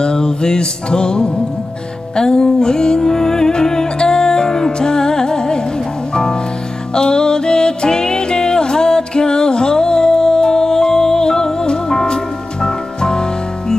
Love is storm and wind and tide. All the tears your heart can hold.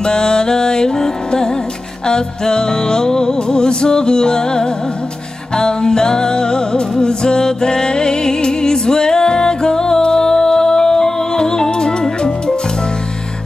But I look back after loss of love, and now the days were gone.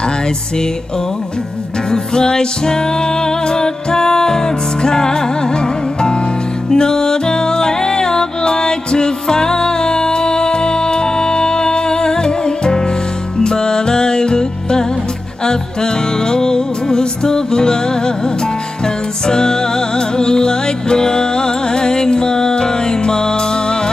I see all bright shattered sky, not a ray of light to find. But I look back after lost of love, and sunlight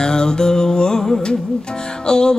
Now the world of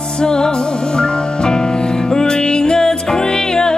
soul ring as clear.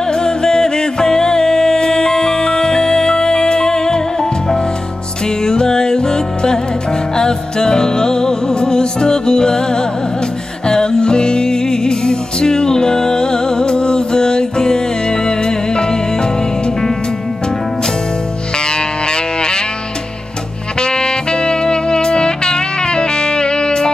Still I look back after lost of love and live to love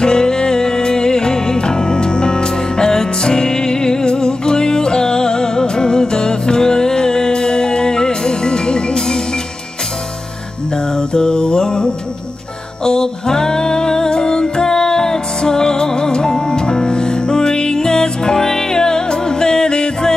winter came. A chill the. Now the world of haunted song as clear that.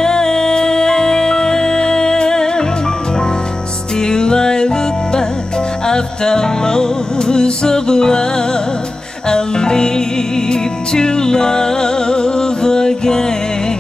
Still I look back after loss of love and live to love again.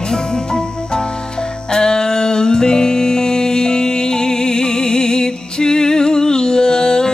And live to love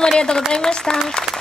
もありがとうございました。